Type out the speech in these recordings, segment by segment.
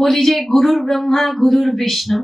বলি যে গুরুর ব্রহ্মা, গুরুর বিষ্ণু,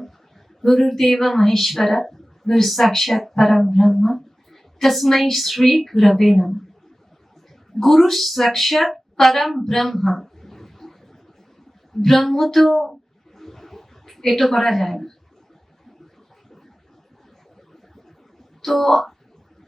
গুরুর দেব মহেশ্বর, গুরু সাক্ষাৎ পরম ব্রহ্ম, তস্মৈ শ্রী গুরবে নম। গুরু সাক্ষাৎ পরম ব্রহ্মা। ব্রহ্ম তো এটা করা যায় না। তো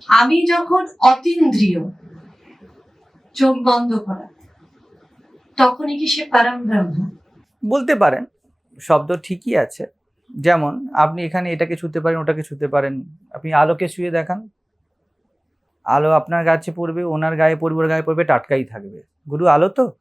আমি যখন অতীন্দ্রিয়, চোখ বন্ধ করা তখনই কি সে পরম ব্রহ্ম বলতে পারেন, শব্দ ঠিকই আছে। যেমন, আপনি এখানে এটাকে ছুতে পারেন, ওটাকে ছুতে পারেন। আপনি আলোকে শুয়ে দেখান। আলো আপনার গাছে পড়বে, ওনার গায়ে পড়বে, ওর গায়ে পড়বে, টাটকাই থাকবে। গুরু আলো তো?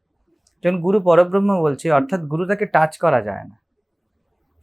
যখন গুরু পরব্রহ্ম বলছে, অর্থাৎ গুরু তাকে টাচ করা যায় না।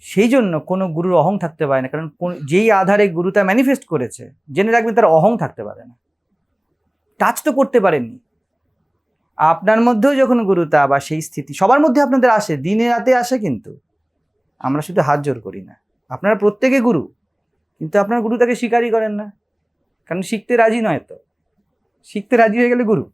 সেই জন্য কোনো গুরুর অহং থাকতে পারে না, কারণ কোন- যেই আধারে গুরু তা ম্যানিফেস্ট করেছে, জেনে রাখবেন তার অহং থাকতে পারে না। টাচ তো করতে পারেননি। আপনার মধ্যেও যখন গুরুতা বা সেই স্থিতি সবার মধ্যে আপনাদের আসে, দিনে রাতে আসে কিন্তু। আমরা শুধু হাত জোর করি না। আপনারা প্রত্যেকে গুরু, কিন্তু আপনার গুরু তাকে স্বীকারই করেন না। কারণ শিখতে রাজি নয় তো। শিখতে রাজি হয়ে গেলে গুরু।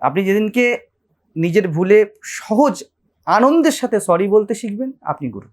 আপনি যেদিনকে নিজের ভুলে সহজ আনন্দের সাথে সরি বলতে শিখবেন, আপনি গুরু।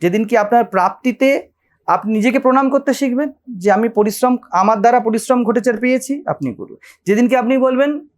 যেদিনকে আপনার প্রাপ্তিতে আপনি নিজেকে প্রণাম করতে শিখবেন যে আমি পরিশ্রম, আমার দ্বারা পরিশ্রম ঘটেছে, পেয়েছি, আপনি গুরু। যেদিনকে আপনি বলবেন,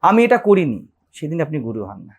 আমি এটা করিনি, সেদিন আপনি গুরু হন না।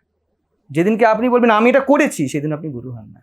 যেদিনকে আপনি বলবেন, আমি এটা করেছি, সেদিন আপনি গুরু হন না।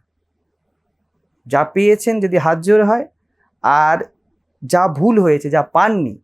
যা পেয়েছেন যদি হাত জোর হয়, আর যা ভুল হয়েছে, যা পাননি,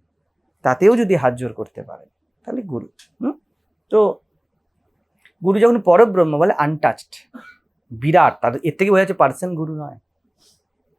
তাতেও যদি হাত জোর করতে পারেন, তাহলে গুরু তো গুরু যখন পরব্রহ্ম বলে আনটাচড বিরাট, তার, এর থেকে বোঝা যাচ্ছে পার্সেন গুরু নয়।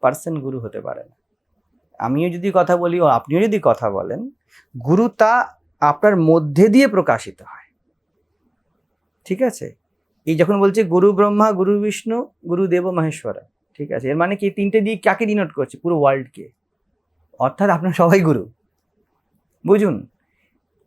পার্সেন গুরু হতে পারে না। আমিও যদি কথা বলি ও আপনিও যদি কথা বলেন গুরু তা আপনার মধ্যে দিয়ে প্রকাশিত হয়। ঠিক আছে? এই যখন বলছে গুরু ব্রহ্মা, গুরু বিষ্ণু, গুরু দেব মহেশ্বরা, ঠিক আছে? এর মানে কি? তিনটে দিয়ে কাকে ডিনোট করছে? পুরো ওয়ার্ল্ডকে অর্থাৎ আপনার সবাই গুরু। বুঝুন?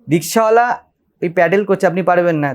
রিক্সাওয়ালা ওই প্যাডেল করছে, আপনি পারবেন না।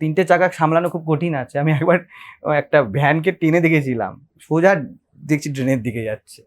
তিনটে চাকা সামলানো খুব কঠিন আছে। আমি একবার একটা ভ্যানকে টেনে দেখেছিলাম। সোজা দেখছি ড্রেনের দিকে যাচ্ছে।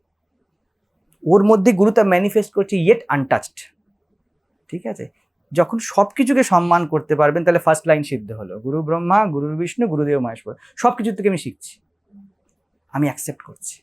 ওর মধ্যে গুরুতা ম্যানিফেস্ট করছে ইয়েট আনটাচড ঠিক আছে? যখন সব কিছুকে সম্মান করতে পারবেন, তাহলে ফার্স্ট লাইন সিদ্ধ হলো। গুরু ব্রহ্মা, গুরু বিষ্ণু গুরুদেব মহেশ্বর সব কিছু থেকে আমি শিখছি। আমি অ্যাকসেপ্ট করছি।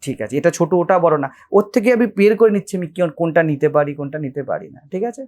ঠিক আছে? এটা ছোট, ওটা বড় না। ওর থেকে আমি বের করে নিচ্ছি আমি কি- কোনটা নিতে পারি, কোনটা নিতে পারি না। ঠিক আছে?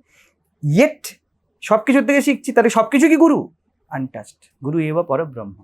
ইয়েট সব কিছুর থেকে শিখছি, তাহলে সব কিছু কি গুরু? আনটাচড গুরু এব পর ব্রহ্ম।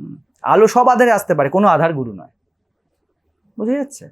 হুম। আলো সব আধারে আসতে পারে, কোনো আধার গুরু নয়। বুঝে যাচ্ছে?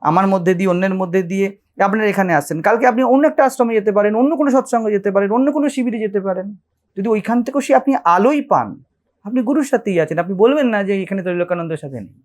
আমার মধ্যে দিয়ে, অন্যের মধ্যে দিয়ে আপনার এখানে আসছেন। কালকে আপনি অন্য একটা আশ্রমে যেতে পারেন, অন্য কোনো সৎসঙ্গে যেতে পারেন, অন্য কোনো শিবিরে যেতে পারেন। যদি ওইখান থেকেও সে আপনি আলোই পান, আপনি গুরুর সাথেই আছেন, আপনি বলবেন না যে এখানে ত্রৈলোকানন্দের সাথে নেই।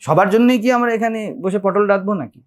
সবার জন্যই কি আমরা এখানে বসে পটল রাখব নাকি?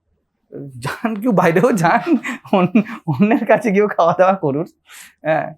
যান কেউ বাইরেও যান অন্য- অন্যের কাছে গিয়েও খাওয়া দাওয়া করুন। হ্যাঁ।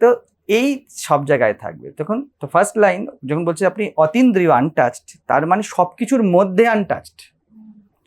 তো এই সব জায়গায় থাকবে। তখন তো ফার্স্ট লাইন যখন বলছে আপনি অতীন্দ্রিয় আনটাচড তার মানে সব কিছুর মধ্যে আনটাচড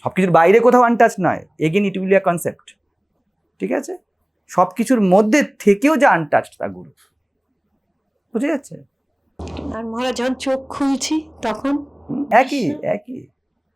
সব কিছুর বাইরে কোথাও আনটাচ নয়। এগেন ইট উইল কনসেপ্ট ঠিক আছে? সব কিছুর মধ্যে থেকেও যে আনটাচড তা গুরু। বুঝে যাচ্ছে আর মহারাজ যখন চোখ খুলছি তখন? একই একই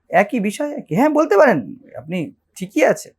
একই বিষয় একই। হ্যাঁ বলতে পারেন আপনি ঠিকই আছে।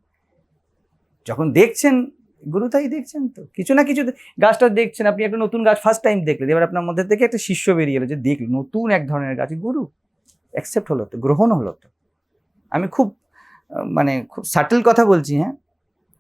যখন দেখছেন গুরু তাই দেখছেন তো? কিছু না কিছু গাছটা দেখছেন, আপনি একটা নতুন গাছ ফার্স্ট টাইম দেখলেন, এবার আপনার মধ্যে থেকে একটা শিষ্য বেরিয়ে এলো যে দেখল, নতুন এক ধরনের গাছ, গুরু অ্যাকসেপ্ট হলো তো, গ্রহণ হলো তো। আমি খুব মানে খুব সাটেল কথা বলছি হ্যাঁ?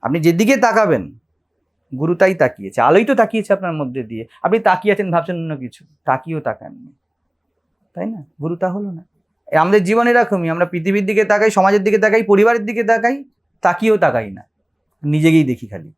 আপনি যেদিকে তাকাবেন, গুরু তাই তাকিয়েছে, আলোই তো তাকিয়েছে আপনার মধ্যে দিয়ে। আপনি তাকিয়ে আছেন ভাবছেন অন্য কিছু, তাকিয়েও তাকাননি। তাই না? গুরু তা হলো না। আমাদের জীবনে এরকমই, আমরা পৃথিবীর দিকে তাকাই, সমাজের দিকে তাকাই, পরিবারের দিকে তাকাই, তাকিয়েও তাকাই না। নিজেকেই দেখি খালি।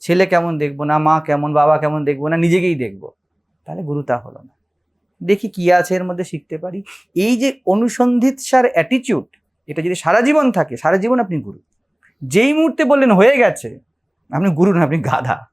ছেলে কেমন দেখব না মা কেমন, বাবা কেমন দেখব না নিজেকেই দেখব? তাহলে গুরু তা হলো না। দেখি কি আছে এর মধ্যে শিখতে পারি। এই যে অনুসন্ধিৎসার অ্যাটিচিউড এটা যদি সারা জীবন থাকে, সারা জীবন আপনি গুরু। যেই মুহূর্তে বললেন হয়ে গেছে, আপনি গুরু না, আপনি গাধা।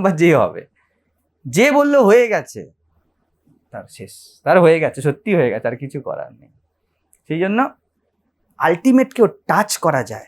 বা যে হবে। যে বলল হয়ে গেছে, তার শেষ। তার হয়ে গেছে, সত্যি হয়ে গেছে, আর কিছু করার নেই। সেই জন্য আলটিমেটকেও টাচ করা যায়।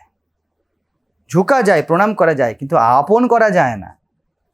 ঝোঁকা যায়, প্রণাম করা যায়, কিন্তু আপন করা যায় না।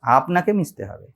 আপনাকে মিশতে হবে।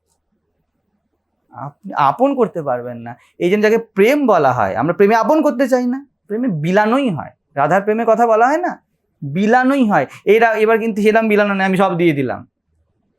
আপনি আপন করতে পারবেন না। এই জন্য যাকে প্রেম বলা হয়, আমরা প্রেমে আপন করতে চাই না। প্রেমে বিলানোই হয়। রাধার প্রেমে কথা বলা হয় না? বিলানোই হয়। এরা, এবার কিন্তু সেরাম বিলানো নেই, আমি সব দিয়ে দিলাম।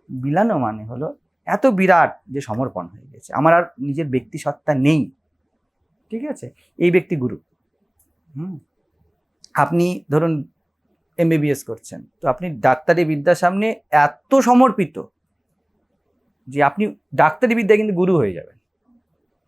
বিলানো মানে হলো এত বিরাট যে সমর্পণ হয়ে গেছে। আমার আর নিজের ব্যক্তি সত্তা নেই। ঠিক আছে? এই ব্যক্তি গুরু। হুম? আপনি ধরুন এমবিবিএস করছেন। তো আপনি ডাক্তারি বিদ্যার সামনে এত সমর্পিত যে আপনি ডাক্তারি বিদ্যা কিন্তু গুরু হয়ে যাবেন।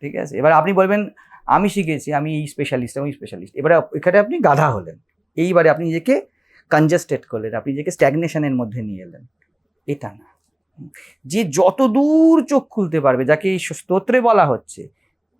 ঠিক আছে? এবার আপনি বলবেন, আমি শিখেছি, আমি এই স্পেশালিস্ট আমি স্পেশালিস্ট এবারে এখানে আপনি গাধা হলেন। এইবারে আপনি নিজেকে কনজাস্টেড করলেন, আপনি নিজেকে স্ট্যাগনেশনের মধ্যে নিয়ে এলেন। এটা না। যে যত দূর চোখ খুলতে পারবে, যাকে এই স্তোত্রে বলা হচ্ছে,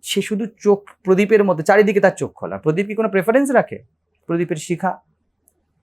সে শুধু চোখ প্রদীপের মধ্যে, চারিদিকে তার চোখ খোলা। প্রদীপ কি কোনো প্রেফারেন্স রাখে? প্রদীপের শিখা?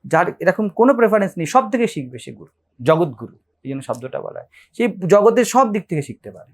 যার এরকম কোনো প্রেফারেন্স নেই সব থেকে শিখবে সে গুরু জগৎগুরু এই জন্য শব্দটা বলা হয়। সে জগতের সব দিক থেকে শিখতে পারে।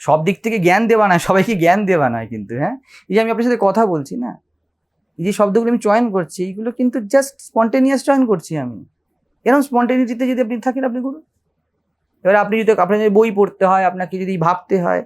সব দিক থেকে জ্ঞান দেওয়া নয়, সবাইকে জ্ঞান দেওয়া নয় কিন্তু হ্যাঁ? এই যে আমি আপনার সাথে কথা বলছি না, এই যে শব্দগুলো আমি চয়ন করছি এইগুলো কিন্তু জাস্ট স্পন্টেনিয়াস চয়ন করছি আমি। এরকম স্পন্টেনিটিতে যদি আপনি থাকেন আপনি গুরু। এবার আপনি যদি, আপনার যদি বই পড়তে হয়, আপনাকে যদি ভাবতে হয়,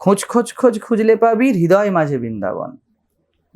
খোঁজ খোঁজ খোঁজ খুঁজলে পাবি হৃদয় মাঝে বৃন্দাবন।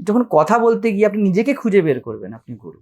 যখন কথা বলতে গিয়ে আপনি নিজেকে খুঁজে বের করবেন, আপনি গুরু।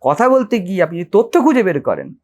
কথা বলতে গিয়ে আপনি যদি তথ্য খুঁজে বের করেন,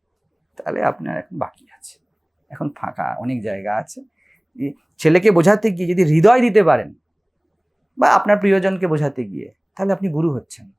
তাহলে আপনার এখন বাকি আছে। এখন ফাঁকা, অনেক জায়গা আছে। ছেলেকে বোঝাতে গিয়ে যদি হৃদয় দিতে পারেন, বা আপনার প্রিয়জনকে বোঝাতে গিয়ে, তাহলে আপনি গুরু হচ্ছেন।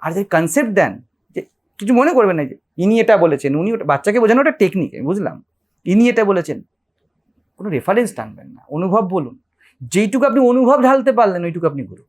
আর যদি কনসেপ্ট দেন, যে কিছু মনে করবেন না, যে ইনি এটা বলেছেন, উনি ওটা, বাচ্চাকে বোঝানো ওটা টেকনিক আমি বুঝলাম। ইনি এটা বলেছেন, কোনো রেফারেন্স টানবেন না। অনুভব বলুন। যেইটুকু আপনি অনুভব ঢালতে পারলেন, ওইটুকু আপনি গুরু।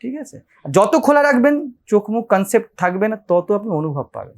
ঠিক আছে? যত খোলা রাখবেন, চোখ মুখ কনসেপ্ট থাকবে না, তত আপনি অনুভব পাবেন।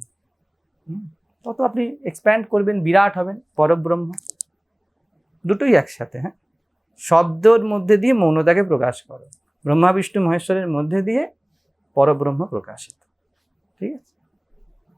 তত আপনি এক্সপ্যান্ড করবেন, বিরাট হবেন, পরব্রহ্ম। দুটোই একসাথে হ্যাঁ? শব্দর মধ্যে দিয়ে মৌনতাকে প্রকাশ করো। ব্রহ্মা, বিষ্ণু, মহেশ্বরের মধ্যে দিয়ে পরব্রহ্ম প্রকাশিত। ঠিক আছে?